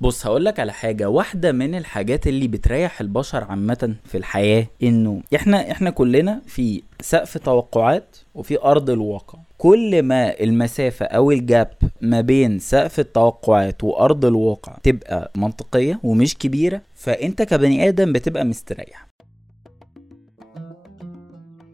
بص هقولك على حاجة. واحدة من الحاجات اللي بتريح البشر عامة في الحياة إنه إحنا إحنا كلنا في سقف توقعات وفي أرض الواقع. كل ما المسافة أو الجاب ما بين سقف التوقعات وأرض الواقع تبقى منطقية ومش كبيرة فأنت كبني آدم بتبقى مستريح.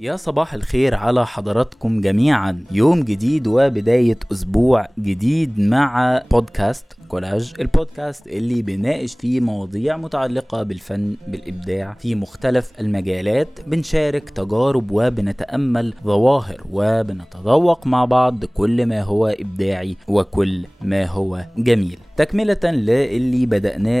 يا صباح الخير على حضراتكم جميعا. يوم جديد وبداية أسبوع جديد مع بودكاست كولاج البودكاست اللي بناقش فيه مواضيع متعلقة بالفن بالإبداع في مختلف المجالات بنشارك تجارب وبنتأمل ظواهر وبنتذوق مع بعض كل ما هو إبداعي وكل ما هو جميل. تكملة للي بدأناه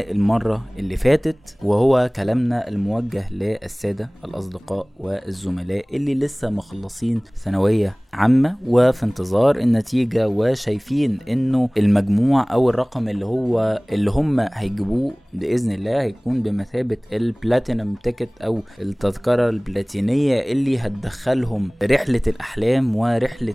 المرة اللي فاتت وهو كلامنا الموجه للسادة الأصدقاء والزملاء اللي لسه مخلصين ثانوية عامة وفي انتظار النتيجة وشايفين إنه المجموع أو الرقم اللي هو اللي هم هيجيبوه بإذن الله هيكون بمثابة البلاتينم تيكت أو التذكرة البلاتينية اللي هتدخلهم رحلة الأحلام ورحلة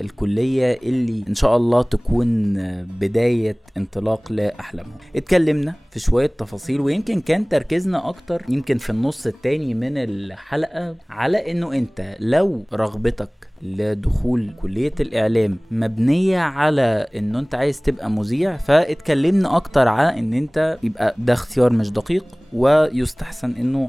الكلية اللي إن شاء الله تكون بداية انطلاق لأحلامهم. اتكلمنا في شوية تفاصيل ويمكن كان تركيزنا أكتر يمكن في النص التاني من الحلقة على إنه أنت لو رغبتك لدخول كلية الإعلام مبنية على إنه أنت عايز تبقى مذيع فاتكلمنا أكتر على إن أنت يبقى ده اختيار مش دقيق ويستحسن إنه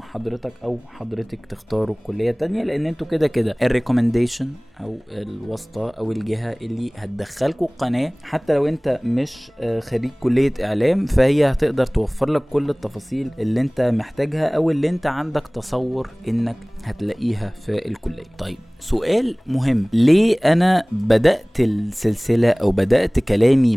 حضرتك أو حضرتك تختاروا كلية تانية لأن أنتوا كده كده الريكومنديشن أو الواسطة أو الجهة اللي هتدخلكوا القناة حتى لو أنت مش خريج كلية إعلام فهي هتقدر توفر لك كل التفاصيل اللي أنت محتاجها أو اللي أنت عندك تصور إنك هتلاقيها في الكلية. طيب سؤال مهم. ليه أنا بدأت السلسلة أو بدأت كلامي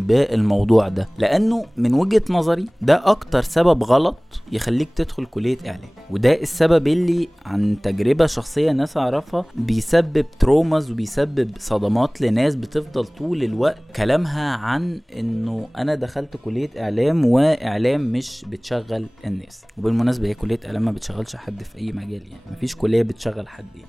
بالموضوع ده؟ لأنه من وجهة نظري ده أكتر سبب غلط يخليك تدخل كلية إعلام. وده السبب اللي عن تجربة شخصية ناس أعرفها بيسبب تروماز وبيسبب صدمات لناس بتفضل طول الوقت كلامها عن إنه أنا دخلت كلية إعلام وإعلام مش بتشغل الناس. وبالمناسبة هي كلية إعلام ما بتشغلش حد في أي مجال يعني. مفيش كلية بتشغل حد يعني.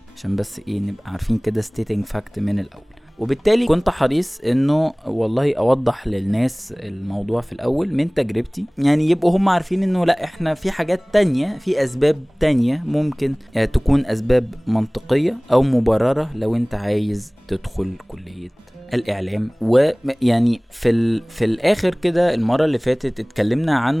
عشان بس إيه نبقى عارفين كده stating facts من الأول. وبالتالي كنت حريص إنه والله أوضح للناس الموضوع في الأول من تجربتي. يعني يبقوا هم عارفين إنه لأ إحنا في حاجات تانية في أسباب تانية ممكن تكون أسباب منطقية أو مبررة لو أنت عايز تدخل كلية الإعلام. ويعني في ال... في الآخر كده المرة اللي فاتت اتكلمنا عن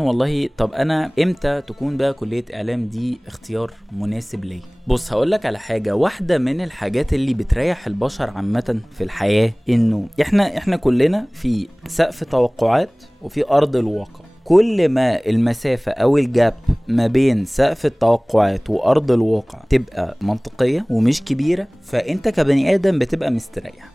والله طب أنا إمتى تكون بقى كلية إعلام دي اختيار مناسب ليا؟ بص هقولك على حاجة. واحدة من الحاجات اللي بتريح البشر عامة في الحياة إنه إحنا إحنا كلنا في سقف توقعات وفي أرض الواقع. كل ما المسافة أو الجاب ما بين سقف التوقعات وأرض الواقع تبقى منطقية ومش كبيرة فأنت كبني آدم بتبقى مستريح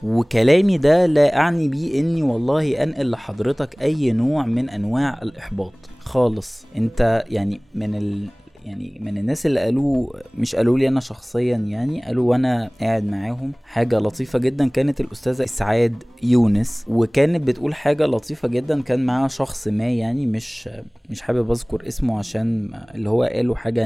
وكلامي ده لا أعني بيه إني والله أنقل لحضرتك أي نوع من أنواع الإحباط خالص أنت يعني من. يعني من الناس اللي قالوا مش قالوا لي أنا شخصيا يعني قالوا وأنا قاعد معاهم حاجة لطيفة جدا. كانت الأستاذة إسعاد يونس وكانت بتقول حاجة لطيفة جدا. كان معاها شخص ما يعني مش مش حابب أذكر اسمه عشان اللي هو قاله حاجة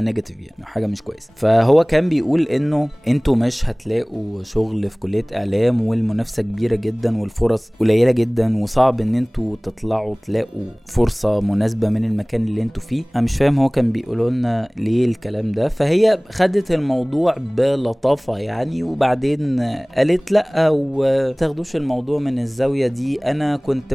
نيجاتيف يعني حاجة مش كويسة. فهو كان بيقول إنه أنتوا مش هتلاقوا شغل في كلية إعلام والمنافسة كبيرة جدا والفرص قليلة جدا وصعب إن أنتوا تطلعوا تلاقوا فرصة مناسبة من المكان اللي أنتوا فيه. أنا مش فاهم هو كان بيقول لنا ليه الكلام ده. فهي خدت الموضوع بلطافة يعني وبعدين قالت لأ وتاخدوش الموضوع من الزاوية دي. أنا كنت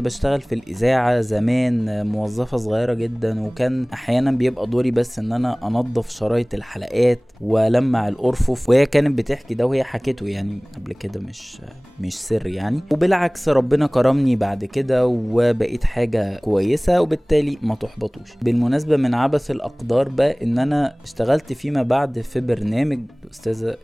بشتغل في الإذاعة زمان موظفة صغيرة جدا وكان أحيانا بيبقى دوري بس إن أنا أنظف شرايط الحلقات وألمع الأرفف. وهي كانت بتحكي ده وهي حكيته يعني قبل كده مش مش سر يعني. وبالعكس ربنا كرمني بعد كده وبقيت حاجة كويسة وبالتالي ما تحبطوش. بالمناسبة من عبث الأقدار بقى إن أنا اشتغلت فيما بعد في برنامج الاستاذه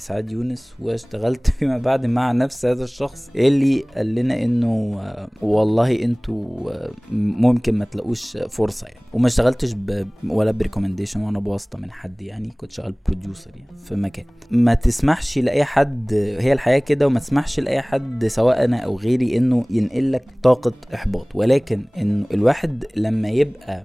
اسعاد يونس واشتغلت فيما بعد مع نفس هذا الشخص اللي قال لنا إنه والله أنتوا ممكن ما تلاقوش فرصة يعني وما اشتغلتش. ولا ب recommendation وأنا بواسطة من حد يعني كنت شغال producer يعني في مكان ما تسمحش لأي حد هي الحياة كده وما تسمحش لأي حد سواء أنا أو غيري إنه ينقل لك طاقة إحباط ولكن إنه الواحد لما يبقى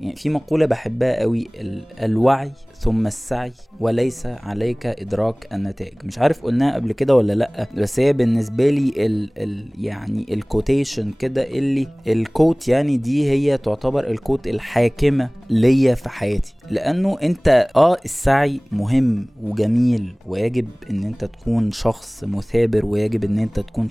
يعني في مقولة بحبها قوي ال... الوعي ثم السعي وليس عليك إدراك النتائج. مش عارف قلناها قبل كده ولا لأ بس هي بالنسبة لي ال ال يعني ال quotation كده اللي ال quote يعني دي هي تعتبر ال quote الحاكمة ليا في حياتي. لأنه أنت آه السعي مهم وجميل ويجب إن أنت تكون شخص مثابر ويجب إن أنت تكون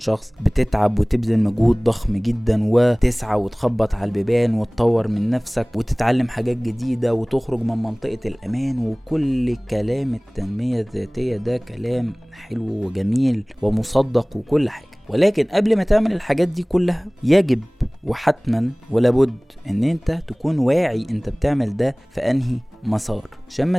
شخص بتتعب وتبذل مجهود ضخم جدا وتسعى وتخبط على البيبان وتطور من نفسك وتتعلم حاجات جديدة وتخرج من منطقة الأمان وكل كلام التنمية الذاتية ده كلام حلو وجميل ومصدق وكل حاجة. ولكن قبل ما تعمل الحاجات دي كلها يجب وحتما ولابد إن أنت تكون واعي أنت بتعمل ده في أنهي مسار. عشان ما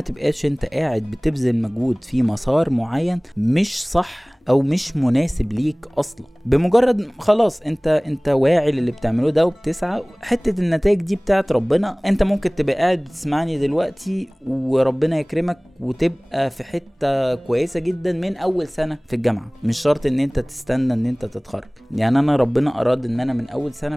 تبقاش انت قاعد بتبذل مجهود في مسار معين مش صح أو مش مناسب ليك أصلا. بمجرد خلاص انت انت واعي للي بتعمله ده وبتسعى حتة النتائج دي بتاعت ربنا انت ممكن تبقى قاعد بتسمعني دلوقتي وربنا يكرمك وتبقى في حتة كويسة جدا من أول سنة في الجامعة. مش شرط إن أنت تستنى إن أنت تتخرج. يعني أنا ربنا أراد إن أنا من أول سنة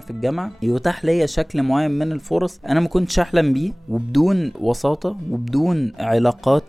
في الجامعة يتاح ليا شكل معين من الفرص أنا ما كنتش أحلم بيه وبدون وساطة وبدون علاقات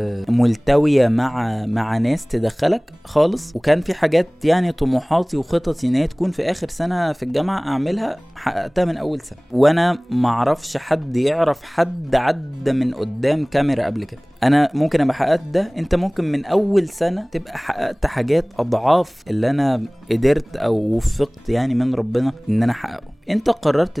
ملتوية مع مع ناس تدخلك خالص. وكان في حاجات يعني طموحاتي وخططي إن هي تكون في آخر سنة في الجامعة أعملها حققتها من أول سنة. وأنا معرفش حد يعرف حد عدى من قدام كاميرا قبل كده. أنا ممكن أبقى حققت ده. أنت ممكن من أول سنة تبقى حققت حاجات أضعاف اللي أنا قدرت أو وفقت يعني من ربنا إن أنا أحققه. أنت قررت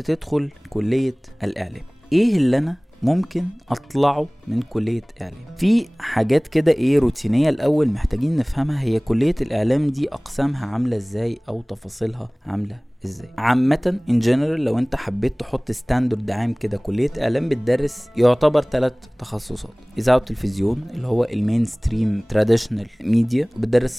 تدخل كلية الإعلام. إيه اللي أنا ممكن أطلعه من كلية إعلام. في حاجات كده إيه روتينية الأول محتاجين نفهمها هي كلية الإعلام دي أقسامها عاملة إزاي أو تفاصيلها عاملة إزاي؟ عامة in general لو أنت حبيت تحط standard عام كده كلية إعلام بتدرس يعتبر ثلاث تخصصات. إذاعة وتلفزيون اللي هو ال mainstream traditional media وبتدرس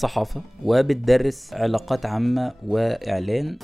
صحافة وبتدرس علاقات عامة وإعلان.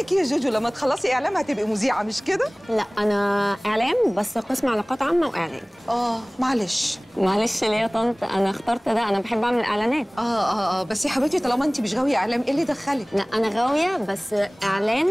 لك إيه يا جوجو؟ لما تخلصي إعلام هتبقي مذيعة مش كده؟ لا أنا إعلام بس قسم علاقات عامة واعلان آه معلش. معلش ليه يا طنط؟ أنا اخترت ده أنا بحب أعمل إعلانات. آه آه آه بس يا حبيبتي طالما انت مش غاوية إعلام إيه اللي دخلك؟ لا أنا غاوية بس إعلان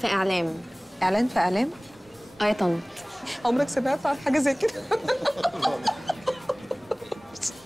في إعلام. إعلان في إعلام؟ آه يا طنط. عمرك سمعت عن حاجة زي كده؟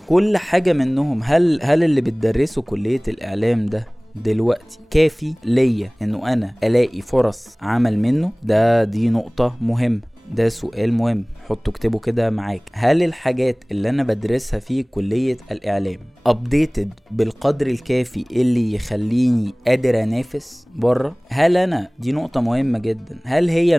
كل حاجة منهم هل هل اللي بتدرسه كلية الإعلام ده دلوقتي كافي ليا إنه أنا ألاقي فرص عمل منه ده دي نقطة مهمة ده سؤال مهم. حطه اكتبه كده معاك. هل الحاجات اللي أنا بدرسها في كلية الإعلام updated بالقدر الكافي اللي يخليني قادر أنافس بره؟ هل أنا دي نقطة مهمة جدا. هل هي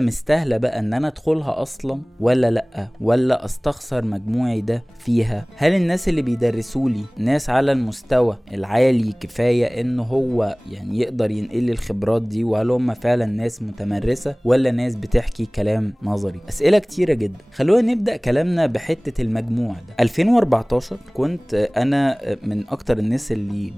مستاهلة بقى إن أنا أدخلها أصلا ولا لأ؟ ولا أستخسر مجموعي ده فيها؟ هل الناس اللي بيدرسولي ناس على المستوى العالي كفاية إن هو يعني يقدر ينقل الخبرات دي؟ وهل هم فعلا ناس متمرسة ولا ناس بتحكي كلام نظري؟ أسئلة كتيرة جدا. خلونا نبدأ كلامنا بحتة المجموع ده. 2014 كنت أنا من أكتر الناس اللي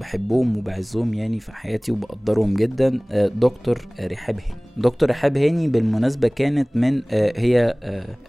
بحبهم وبعزهم يعني في حياتي وبقدرهم جدا دكتور رحاب هاني دكتور رحاب هاني بالمناسبة كانت من هي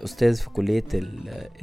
أستاذ في كلية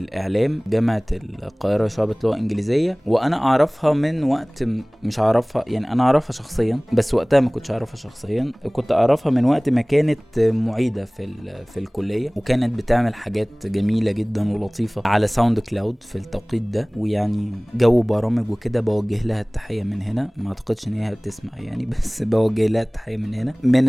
الإعلام جامعة القاهرة شعبة لغة إنجليزية وأنا أعرفها من وقت مش أعرفها يعني أنا أعرفها شخصيا بس وقتها ما كنتش أعرفها شخصيا كنت أعرفها من وقت ما كانت معيدة في في الكلية وكانت بتعمل حاجات جميلة جدا ولطيفة على ساوند كلاود في التوقيت ده ويعني جو برامج وكده بوجه لها التحية من هنا ما أعتقدش إن هي بتسمع يعني بس بوجه لها التحية من هنا. من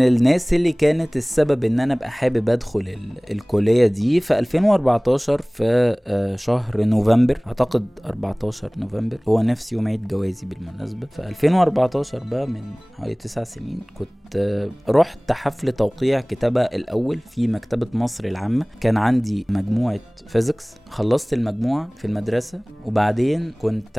الناس اللي كانت السبب إن أنا أبقى حابب أدخل ال- الكلية دي في 2014 في آه، شهر نوفمبر. أعتقد 14 نوفمبر. هو نفس يوم عيد جوازي بالمناسبة. في 2014 بقى من حوالي تسع سنين كنت آه، رحت حفل توقيع كتابة الأول في مكتبة مصر العامة. كان عندي مجموعة physics خلصت المجموعة في المدرسة. وبعدين كنت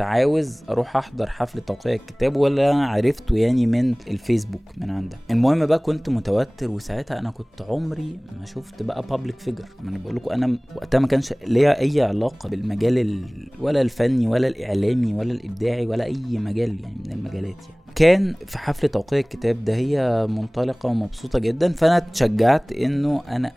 عاوز أروح أحضر حفل توقيع الكتاب ولا عرفته يعني من الفيسبوك من عندها. المهم بقى كنت متوتر وساعتها أنا كنت عمري ما شفت بقى public figure ما أنا بقول لكم أنا وقتها ما كانش ليا أي علاقة بالمجال ال... ولا الفني ولا الإعلامي ولا الإبداعي ولا أي مجال يعني من المجالات يعني. كان في حفل توقيع الكتاب ده هي منطلقة ومبسوطة جدا فأنا اتشجعت إنه أنا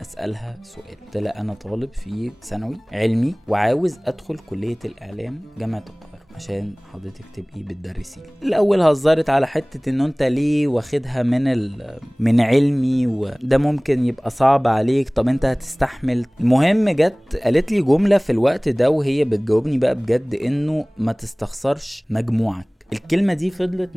أسألها سؤال. قلت لها أنا طالب في ثانوي علمي وعاوز أدخل كلية الإعلام جامعة القاهرة. عشان حضرتك تبقي بتدرسي. الأول هزرت على حتة انه أنت ليه واخدها من ال... من علمي وده ممكن يبقى صعب عليك. طب أنت هتستحمل. المهم جت قالت لي جملة في الوقت ده وهي بتجاوبني بقى بجد إنه ما تستخسرش مجموعك. الكلمة دي فضلت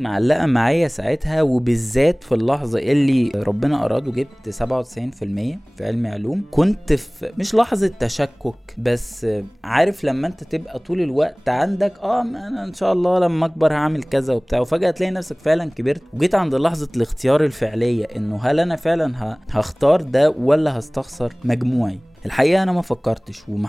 معلقة معايا ساعتها وبالذات في اللحظة اللي ربنا أراد وجبت 97% في علم علوم. كنت في مش لحظة تشكك بس عارف لما أنت تبقى طول الوقت عندك آه أنا إن شاء الله لما أكبر هعمل كذا وبتاع. وفجأة تلاقي نفسك فعلا كبرت وجيت عند لحظة الاختيار الفعلية إنه هل أنا فعلا هختار ده ولا هستخسر مجموعي؟ الحقيقة أنا ما فكرتش وما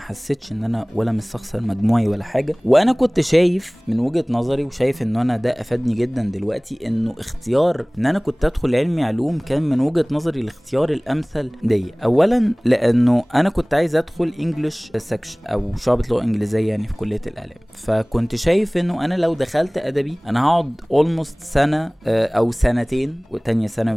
حسيتش إن أنا ولا مستخسر مجموعي ولا حاجة. وأنا كنت شايف من وجهة نظري وشايف إن أنا ده أفادني جدا دلوقتي إنه اختيار إن أنا كنت أدخل علمي علوم كان من وجهة نظري الاختيار الأمثل ليا اولا لأنه أنا كنت عايز أدخل انجلش سكشن أو شعبة لغة إنجليزية يعني في كلية الإعلام. فكنت شايف إنه أنا لو دخلت أدبي أنا هقعد almost سنة آه، أو سنتين وتانية ثانوي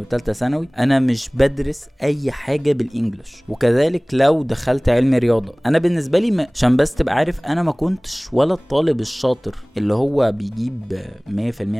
وتالتة ثانوي أنا مش بدرس أي حاجة بال English وكذلك لو دخلت علم رياضة. أنا بالنسبة لي عشان بس تبقى عارف أنا ما كنتش ولا الطالب الشاطر اللي هو بيجيب 100%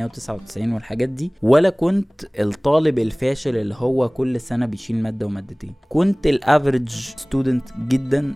و99 والحاجات دي ولا كنت الطالب الفاشل اللي هو كل سنة بيشيل مادة ومادتين. كنت ال average student جدا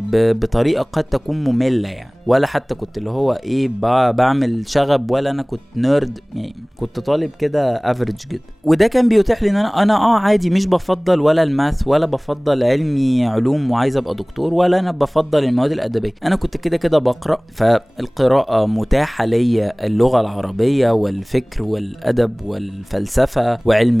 بطريقة قد تكون مملة يعني. ولا حتى كنت اللي هو إيه بعمل شغب ولا أنا كنت nerd يعني كنت طالب كده average جدا. وده كان بيتيح لي إن أنا أنا آه عادي مش بفضل ولا ال math ولا بفضل علمي علوم وعايز أبقى دكتور ولا أنا بفضل المواد الأدبية. أنا كنت كده كده بقرأ فالقراءة متاحة ليا اللغة العربية والفكر والأدب والفلسفة وعلم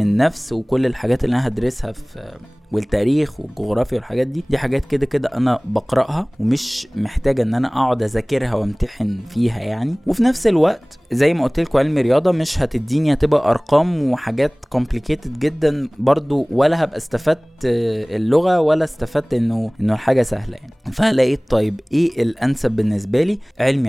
النفس وكل الحاجات اللي أنا هدرسها في والتاريخ والجغرافيا والحاجات دي دي حاجات كده كده أنا بقرأها ومش محتاجة إن أنا أقعد أذاكرها وامتحن فيها يعني. وفي نفس الوقت زي ما قلت لكم علم رياضه مش هتديني هتبقى أرقام وحاجات complicated جدا برضو ولا هبقى استفدت اللغة ولا استفدت إنه إنه الحاجة سهلة يعني. فلقيت طيب إيه الأنسب بالنسبة لي؟ علمي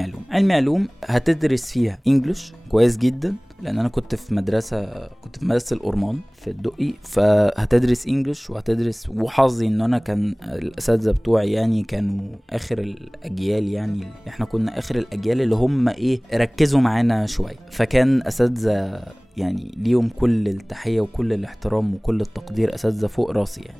علوم. علمي علوم هتدرس فيها English كويس جدا لأن أنا كنت في مدرسة كنت في مدرسة الأورمان في الدقي فهتدرس English وهتدرس وحظي إن أنا كان الأساتذة بتوعي يعني كانوا آخر الأجيال يعني إحنا كنا آخر الأجيال اللي هم إيه ركزوا معانا شوية. فكان أساتذة يعني ليهم كل التحية وكل الاحترام وكل التقدير أساتذة فوق راسي يعني.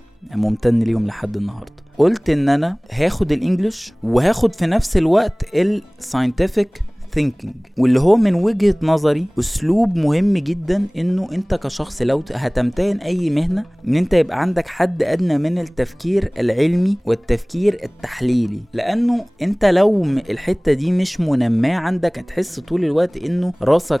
ممتن ليهم لحد النهارده. قلت إن أنا هاخد ال English وهاخد في نفس الوقت ال scientific thinking واللي هو من وجهة نظري أسلوب مهم جدا إنه أنت كشخص لو هتمتهن أي مهنة إن أنت يبقى عندك حد أدنى من التفكير العلمي والتفكير التحليلي. لأنه أنت لو الحتة دي مش منماة عندك هتحس طول الوقت إنه راسك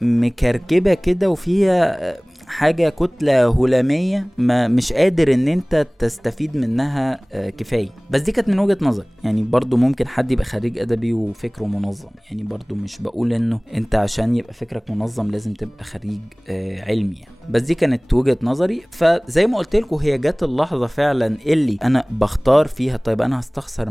مكركبة كده وفيها آه، حاجة كتلة هلامية ما مش قادر إن أنت تستفيد منها آه، كفاية. بس دي كانت من وجهة نظر يعني برضو ممكن حد يبقى خريج أدبي وفكره منظم. يعني برضو مش بقول إنه أنت عشان يبقى فكرك منظم لازم تبقى خريج آه، علمي يعني. بس دي كانت وجهة نظري. فزي ما قلت لكم هي جت اللحظة فعلا اللي أنا بختار فيها طيب أنا هستخسر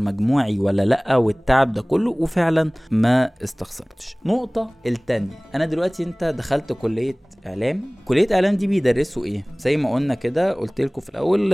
مجموعي ولا لأ؟ والتعب ده كله وفعلا ما استخسرتش. نقطة التانية. أنا دلوقتي أنت دخلت كلية إعلام. كلية إعلام دي بيدرسوا إيه؟ زي ما قلنا كده قلت لكم في الأول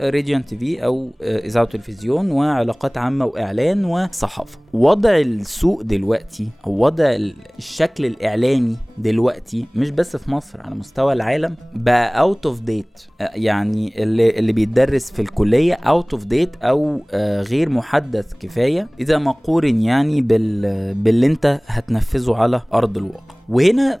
راديو TV أو آه، إذاعة وتلفزيون وعلاقات عامة وإعلان وصحافة. وضع السوق دلوقتي أو وضع ال- الشكل الإعلامي دلوقتي مش بس في مصر على مستوى العالم بقى out of date يعني اللي اللي بيتدرس في الكلية out of date أو آه، غير محدث كفاية. إذا ما قورن يعني بال باللي أنت هتنفذه على أرض الواقع. وهنا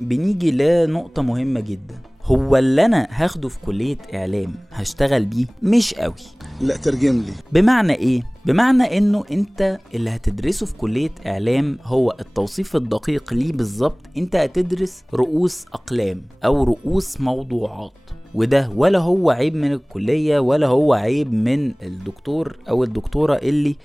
بنيجي لنقطة مهمة جدا. هو اللي أنا هاخده في كلية إعلام هشتغل بيه مش قوي. لا ترجم لي. بمعنى إيه؟ بمعنى إنه أنت اللي هتدرسه في كلية إعلام هو التوصيف الدقيق ليه بالظبط. أنت هتدرس رؤوس أقلام أو رؤوس موضوعات. وده ولا هو عيب من الكلية ولا هو عيب من الدكتور أو الدكتورة اللي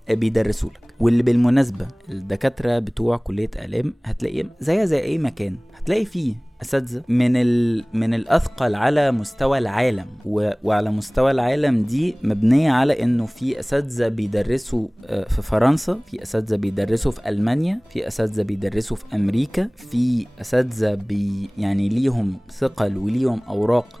بيدرسوا لك. واللي بالمناسبة الدكاترة بتوع كلية إعلام هتلاقيهم زيها زي أي مكان. هتلاقي فيه أساتذة. من ال... من الأثقل على مستوى العالم. و... وعلى مستوى العالم دي مبنية على إنه في أساتذة بيدرسوا آه، في فرنسا في أساتذة بيدرسوا في ألمانيا في أساتذة بيدرسوا في أمريكا في أساتذة بي يعني ليهم ثقل وليهم أوراق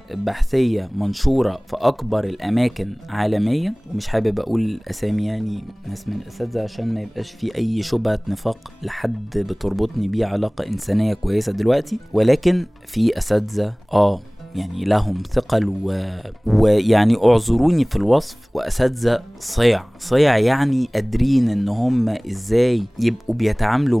بحثية منشورة في أكبر الأماكن عالميا ومش حابب أقول أسامي يعني ناس من الأساتذة عشان ما يبقاش في أي شبهة نفاق لحد بتربطني بيه علاقة إنسانية كويسة دلوقتي. ولكن في أساتذة آه يعني لهم ثقل و... ويعني اعذروني في الوصف وأساتذة صيع. صيع يعني قادرين إن هم إزاي يبقوا بيتعاملوا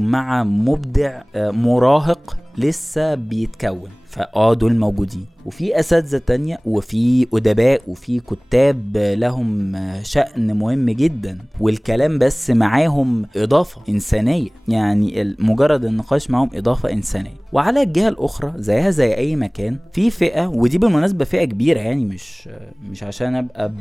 مع مبدع آه، مراهق لسه بيتكون. فآه دول موجودين. وفي أساتذة تانية وفي أدباء وفي كتاب لهم شأن مهم جدا والكلام بس معاهم إضافة إنسانية. يعني مجرد النقاش معاهم إضافة إنسانية. وعلى الجهة الأخرى زيها زي أي مكان في فئة ودي بالمناسبة فئة كبيرة يعني مش مش عشان أبقى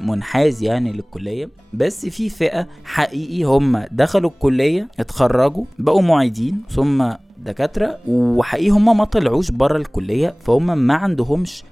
منحاز يعني للكلية بس في فئة حقيقي هم دخلوا الكلية اتخرجوا بقوا معيدين ثم دكاترة وحقيقي هم ما طلعوش بره الكلية فهم ما عندهمش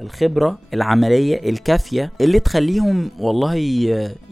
الخبرة العملية الكافية اللي تخليهم والله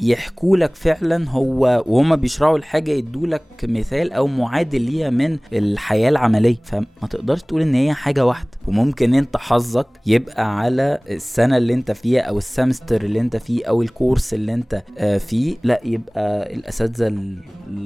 يحكوا لك فعلا هو وهم بيشرحوا الحاجة يدوا لك مثال أو معادل ليها من الحياة العملية. فما تقدرش تقول إن هي حاجة واحدة. وممكن أنت حظك يبقى على السنة اللي أنت فيها أو السمستر اللي أنت فيه أو الكورس اللي أنت فيه. لا يبقى الأساتذة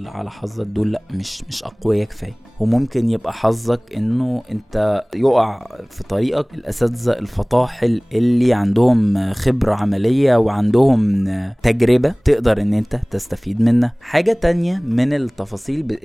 على حظك دول لا مش مش أقوياء كفاية. وممكن يبقى حظك إنه أنت يقع في طريقك. الأساتذة الفطاحل اللي عندهم خبرة عملية وعندهم تجربة تقدر إن أنت تستفيد منها. حاجة تانية من التفاصيل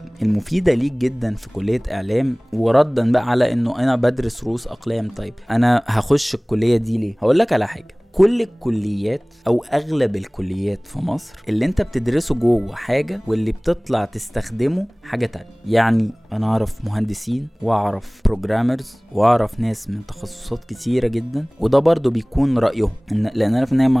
المفيدة ليك جدا في كلية إعلام وردا بقى على إنه أنا بدرس رؤوس أقلام. طيب أنا هخش الكلية دي ليه؟ هقول لك على حاجة. كل الكليات أو أغلب الكليات في مصر اللي أنت بتدرسه جوه حاجة واللي بتطلع تستخدمه حاجة تانية. يعني أنا أعرف مهندسين وأعرف بروجرامرز وأعرف ناس من تخصصات كتيرة جدا وده برضو بيكون رأيهم. إن لأن أنا في النهاية ما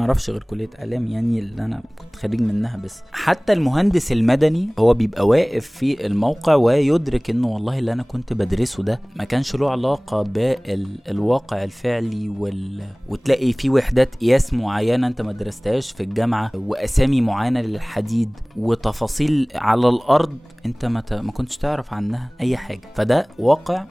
أعرفش غير كلية إعلام يعني اللي أنا كنت خريج منها بس. حتى المهندس المدني هو بيبقى واقف في الموقع ويدرك إنه والله اللي أنا كنت بدرسه ده ما كانش له علاقة بالواقع الفعلي وال... وتلاقي في وحدات قياس معينة انت ما درستهاش في الجامعة وأسامي معينة للحديد وتفاصيل على الأرض انت ما, ت... ما كنتش تعرف عنها أي حاجة. فده واقع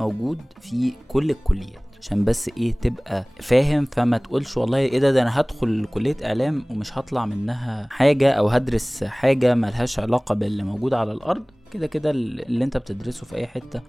موجود في كل الكليات. عشان بس إيه تبقى فاهم فما تقولش والله إيه ده, ده أنا هدخل كلية إعلام ومش هطلع منها حاجة أو هدرس حاجة ملهاش علاقة باللي موجود على الأرض. كده كده اللي انت بتدرسه في اي حتة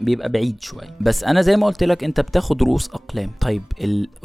بيبقى بعيد شوية. بس أنا زي ما قلت لك انت بتاخد رؤوس أقلام. طيب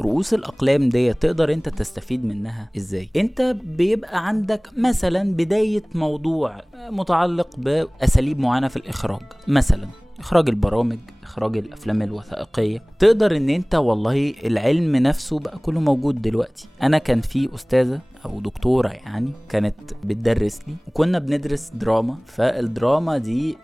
رؤوس الأقلام دي تقدر انت تستفيد منها إزاي؟ انت بيبقى عندك مثلا بداية موضوع متعلق بأساليب معينة في الإخراج. مثلا إخراج البرامج إخراج الأفلام الوثائقية. تقدر ان انت والله العلم نفسه بقى كله موجود دلوقتي. أنا كان في أستاذة أو دكتورة يعني كانت بتدرس لي وكنا بندرس دراما فالدراما دي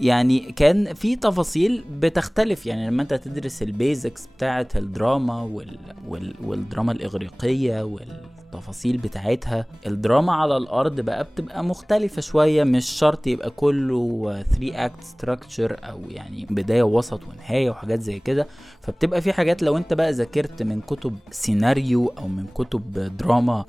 يعني كان في تفاصيل بتختلف. يعني لما أنت تدرس ال basics بتاعه الدراما وال... وال... والدراما الإغريقية وال التفاصيل بتاعتها الدراما على الأرض بقى بتبقى مختلفة شوية. مش شرط يبقى كله 3 act structure أو يعني بداية ووسط ونهاية وحاجات زي كده. فبتبقى في حاجات لو انت بقى ذاكرت من كتب سيناريو أو من كتب دراما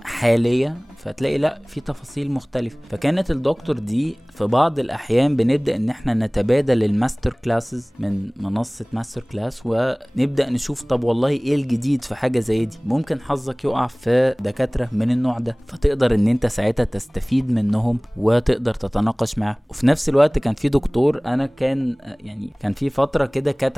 حالية فتلاقي لا في تفاصيل مختلفة. فكانت الدكتور دي في بعض الأحيان بنبدأ إن إحنا نتبادل ال master classes من منصة MasterClass ونبدأ نشوف طب والله إيه الجديد في حاجة زي دي. ممكن حظك يقع في دكاترة من النوع ده فتقدر إن أنت ساعتها تستفيد منهم وتقدر تتناقش معاهم. وفي نفس الوقت كان في دكتور أنا كان يعني كان في فترة كده كانت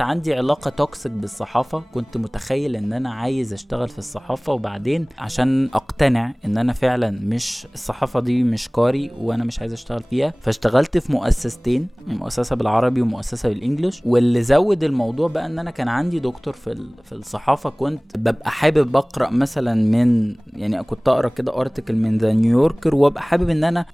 عندي علاقة toxic بالصحافة كنت متخيل إن أنا عايز أشتغل في الصحافة وبعدين عشان أقتنع إن أنا فعلا مش الصحافة دي مش كاريري وأنا مش عايز أشتغل فيها فاشتغلت في مؤسستين مؤسسة بالعربي ومؤسسة بال English واللي زود الموضوع بقى إن أنا كان عندي دكتور في في الصحافة كنت ببقى حابب أقرأ مثلا من يعني كنت أقرأ كده article من The New Yorker وأبقى حابب إن أنا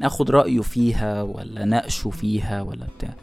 آخد رأيه فيها ولا ناقشه فيها ولا بتاع.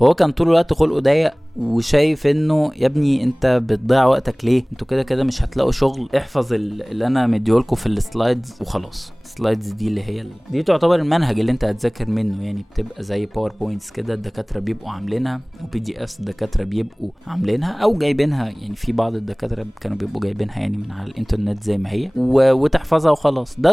فهو كان طول الوقت خلقه ضيق وشايف إنه يا ابني أنت بتضيع وقتك ليه؟ أنتوا كده كده مش هتلاقوا شغل. احفظ اللي أنا مديولكوا في ال slides وخلاص. ال slides دي اللي هي. دي تعتبر المنهج اللي انت هتذاكر منه يعني بتبقى زي PowerPoints كده الدكاترة بيبقوا عاملينها و PDFs الدكاترة بيبقوا عاملينها أو جايبينها يعني في بعض الدكاترة كانوا بيبقوا جايبينها يعني من على الإنترنت زي ما هي و... وتحفظها وخلاص ده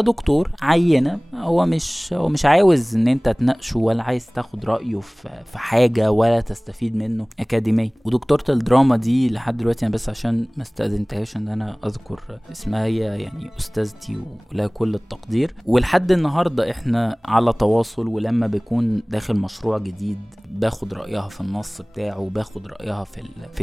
دكتور عينة هو مش هو مش عاوز إن انت تناقشه ولا عايز تاخد رأيه في, في حاجة ولا تستفيد منه اكاديميا ودكتورة الدراما دي لحد دلوقتي أنا بس عشان ما استأذنتهاش إن أنا أذكر اسمها هي يعني أستاذتي ولها كل التقدير ولحد النهارده إحنا على تواصل ولما بيكون داخل مشروع جديد باخد رأيها في النص بتاعه وباخد رأيها في في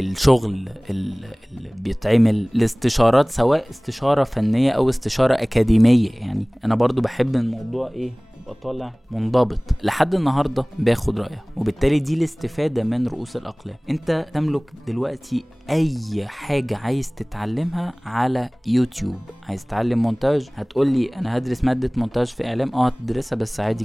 الشغل اللي بيتعمل الاستشارات سواء استشارة فنية أو استشارة أكاديمية. يعني أنا برضو بحب الموضوع إيه ابقى طالع منضبط. لحد النهارده باخد رايها وبالتالي دي الاستفادة من رؤوس الأقلام. انت تملك دلوقتي أي حاجة عايز تتعلمها على يوتيوب. عايز تتعلم مونتاج؟ هتقول لي أنا هدرس مادة مونتاج في إعلام؟ آه هتدرسها بس عادي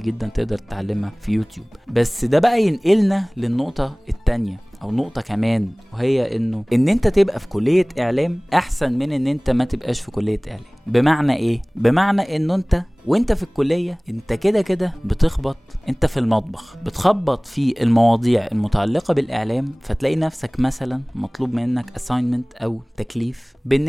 جدا تقدر تتعلمها في يوتيوب. بس ده بقى ينقلنا للنقطة التانية أو نقطة كمان وهي إنه إن أنت تبقى في كلية إعلام أحسن من إن أنت ما تبقاش في كلية إعلام. بمعنى إيه؟ بمعنى انه أنت وانت في الكلية انت كده كده بتخبط انت في المطبخ بتخبط في المواضيع المتعلقة بالإعلام فتلاقي نفسك مثلا مطلوب منك assignment أو تكليف بإن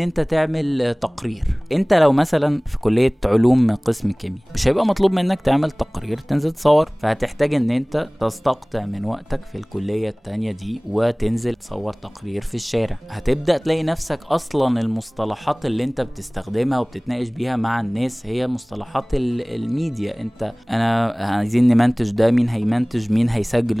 انت تعمل تقرير. انت لو مثلا في كلية علوم قسم كيمياء مش هيبقى مطلوب منك تعمل تقرير تنزل تصور فهتحتاج إن انت تستقطع من وقتك في الكلية التانية دي وتنزل تصور تقرير في الشارع. هتبدأ تلاقي نفسك أصلا المصطلحات اللي انت بتستخدمها وبتتناقش بيها مع الناس هي مصطلحات الميديا. انت أنا عايزين نمنتج ده مين هيمنتج؟ مين هيسجل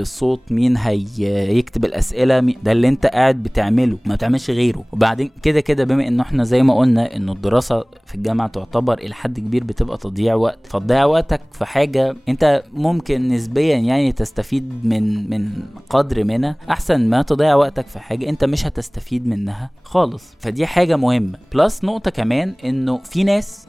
الصوت؟ مين هيكتب الأسئلة؟ ده اللي انت قاعد بتعمله ما بتعملش غيره. وبعدين كده كده بما انه إحنا زي ما قلنا انه الدراسة في الجامعة تعتبر إلى حد كبير بتبقى تضييع وقت فتضيع وقتك في حاجة انت ممكن نسبيا يعني تستفيد من من قدر منها. أحسن ما تضيع وقتك في حاجة انت مش هتستفيد منها خالص. فدي حاجة مهمة. plus نقطة كمان إنه في ناس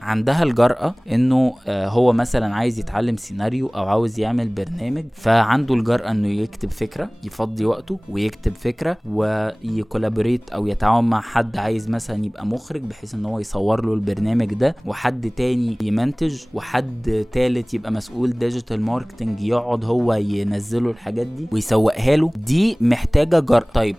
عندها الجرأة إنه آه هو مثلا عايز يتعلم سيناريو أو عاوز يعمل برنامج فعنده الجرأة إنه يكتب فكرة يفضي وقته ويكتب فكرة وي collaborate أو يتعاون مع حد عايز مثلا يبقى مخرج بحيث إن هو يصور له البرنامج ده وحد تاني يمنتج وحد تالت يبقى مسؤول digital marketing يقعد هو ينزله الحاجات دي ويسوقها له. دي محتاجة جرأة. طيب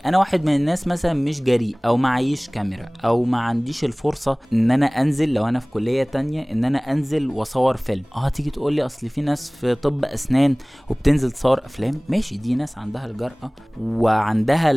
أنا واحد من الناس مثلا مش جريء أو معيش كاميرا أو ما عنديش الفرصة إن أنا أنزل لو أنا في كلية تانية إن أنا أنزل واصور فيلم. آه تيجي تقول لي اصل في ناس في طب أسنان وبتنزل تصور أفلام. ماشي دي ناس عندها الجرأة وعندها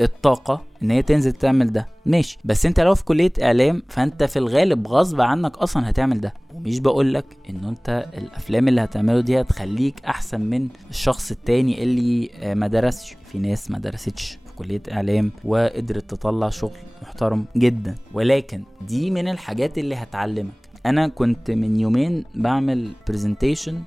الطاقة إن هي تنزل تعمل ده. ماشي بس أنت لو في كلية إعلام فأنت في الغالب غصب عنك أصلا هتعمل ده. ومش بقول لك إن أنت الأفلام اللي هتعمله دي هتخليك أحسن من الشخص التاني اللي ما درسش. في ناس ما درستش في كلية إعلام وقدرت تطلع شغل محترم جدا. ولكن دي من الحاجات اللي هتعلمك. أنا كنت من يومين بعمل presentation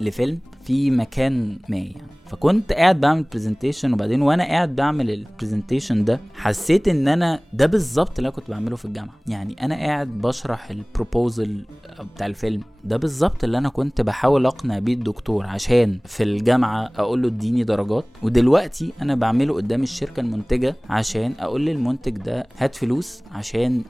لفيلم في مكان ما يعني. فكنت قاعد بعمل presentation وبعدين وأنا قاعد بعمل ال presentation ده حسيت إن أنا ده بالظبط اللي أنا كنت بعمله في الجامعة. يعني أنا قاعد بشرح ال proposal بتاع الفيلم. ده بالظبط اللي أنا كنت بحاول أقنع بيه الدكتور عشان في الجامعة أقول له اديني درجات. ودلوقتي أنا بعمله قدام الشركة المنتجة عشان أقول للمنتج ده هات فلوس عشان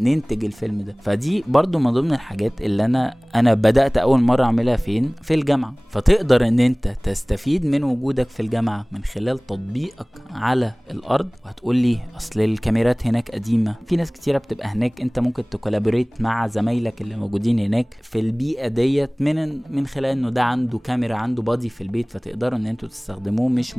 ننتج الفيلم ده. فدي برضو من ضمن الحاجات اللي أنا أنا بدأت أول مرة أعملها فين؟ في الجامعة. فتقدر إن أنت تستفيد من وجودك في الجامعة من خلال تطبيقك على الأرض. وهتقول لي أصل الكاميرات هناك قديمة. في ناس كتيرة بتبقى هناك. أنت ممكن ت collaborate مع زمايلك اللي موجودين هناك في البيئة ديت من من خلال إنه ده عنده كاميرا عنده body في البيت فتقدروا إن أنتوا تستخدموه. مش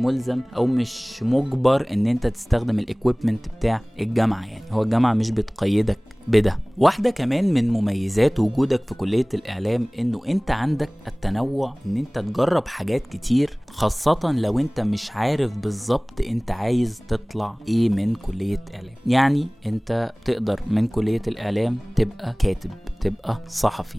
ملزم أو مش مجبر إن أنت تستخدم ال equipment بتاع الجامعة يعني. هو الجامعة مش بتقيدك بده. واحدة كمان من مميزات وجودك في كلية الإعلام إنه أنت عندك التنوع إن أنت تجرب حاجات كتير خاصة لو أنت مش عارف بالظبط أنت عايز تطلع إيه من كلية إعلام. يعني أنت تقدر من كلية الإعلام تبقى كاتب تبقى صحفي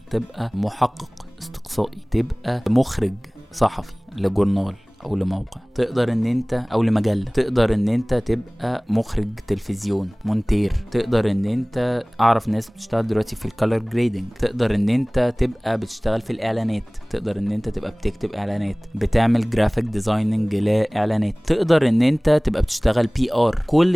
تبقى محقق استقصائي تبقى مخرج صحفي لجورنال. أو لموقع. تقدر إن أنت أو لمجلة. تقدر إن أنت تبقى مخرج تلفزيون مونتير. تقدر إن أنت أعرف ناس بتشتغل دلوقتي في ال color grading تقدر إن أنت تبقى بتشتغل في الإعلانات. تقدر إن أنت تبقى بتكتب إعلانات. بتعمل graphic designing لإعلانات. تقدر إن أنت تبقى بتشتغل PR كل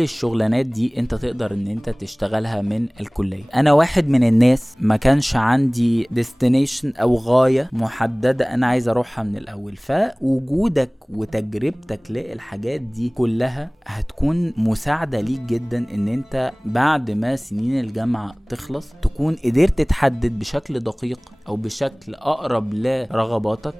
الشغلانات دي أنت تقدر إن أنت تشتغلها من الكلية. أنا واحد من الناس ما كانش عندي destination أو غاية محددة أنا عايز أروحها من الأول. فوجودك وتجربتك للحاجات دي كلها هتكون مساعدة ليك جدا إن أنت بعد ما سنين الجامعة تخلص تكون قدرت تحدد بشكل دقيق أو بشكل أقرب لرغباتك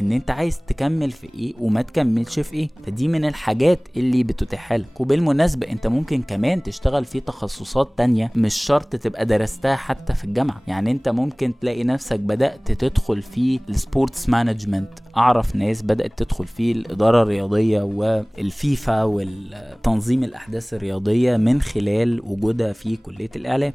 إن أنت عايز تكمل في إيه وما تكملش في إيه. فدي من الحاجات اللي بتتيح لك وبالمناسبة أنت ممكن كمان تشتغل في تخصصات تانية مش شرط تبقى درستها حتى في الجامعة. يعني أنت ممكن تلاقي نفسك بدأت تدخل في ال sports management. أعرف ناس بدأت تدخل في الاداره الرياضيه والفيفا والتنظيم الأحداث الرياضية من خلال وجودها في كلية الإعلام.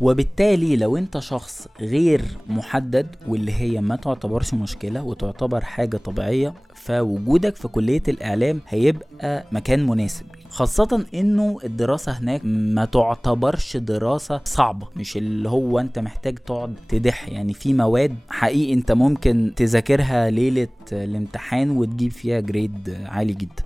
وبالتالي لو أنت شخص غير محدد واللي هي ما تعتبرش مشكلة وتعتبر حاجة طبيعية فوجودك في كلية الإعلام هيبقى مكان مناسب. خاصة إنه الدراسة هناك ما تعتبرش دراسة صعبة مش اللي هو أنت محتاج تقعد تدح يعني في مواد حقيقي أنت ممكن تذاكرها ليلة الامتحان وتجيب فيها جريد عالي جدا.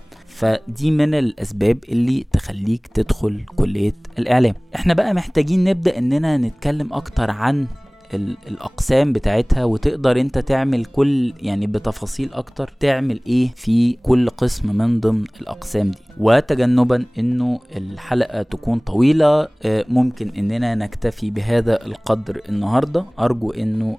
فدي من الأسباب اللي تخليك تدخل كلية الإعلام. إحنا بقى محتاجين نبدأ إننا نتكلم أكتر عن الأقسام بتاعتها وتقدر أنت تعمل كل يعني بتفاصيل أكتر تعمل إيه في كل قسم من ضمن الأقسام دي. وتجنبا إنه الحلقة تكون طويلة ممكن إننا نكتفي بهذا القدر النهاردة. أرجو إنه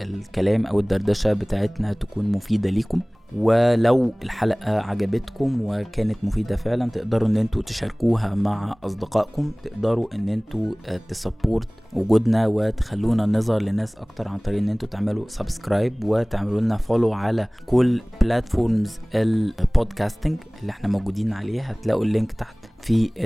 الكلام أو الدردشة بتاعتنا تكون مفيدة ليكم. ولو الحلقة عجبتكم وكانت مفيدة فعلا تقدروا إن أنتوا تشاركوها مع أصدقائكم. تقدروا إن أنتوا ت support وجودنا وتخلونا نظهر لناس أكتر عن طريق إن أنتوا تعملوا subscribe وتعملوا لنا follow على كل platforms ال podcasting اللي إحنا موجودين عليها. هتلاقوا ال link تحت في ال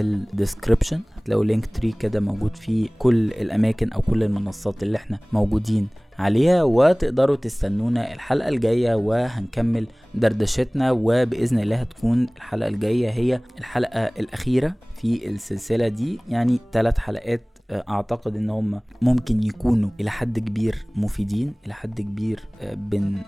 description هتلاقوا Linktree كده موجود في كل الأماكن أو كل المنصات اللي إحنا موجودين عليها. وتقدروا تستنونا الحلقة الجاية وهنكمل دردشتنا. وبإذن الله هتكون الحلقة الجاية هي الحلقة الأخيرة في السلسلة دي. يعني ثلاث حلقات أعتقد إن هم ممكن يكونوا إلى حد كبير مفيدين إلى حد كبير بن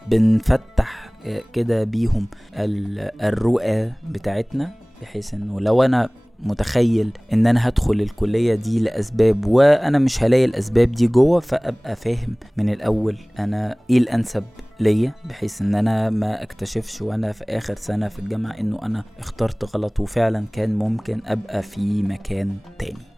بنفتح كده بيهم الرؤى بتاعتنا بحيث إنه لو أنا متخيل إن أنا هدخل الكلية دي لأسباب وأنا مش هلاقي الأسباب دي جوه فأبقى فاهم من الأول أنا إيه الأنسب ليا بحيث إن أنا ما أكتشفش وأنا في آخر سنة في الجامعة إنه أنا اخترت غلط وفعلا كان ممكن أبقى في مكان تاني.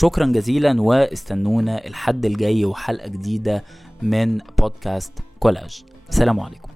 شكرا جزيلا واستنونا الحد الجاي وحلقة جديدة من بودكاست كولاج. السلام عليكم.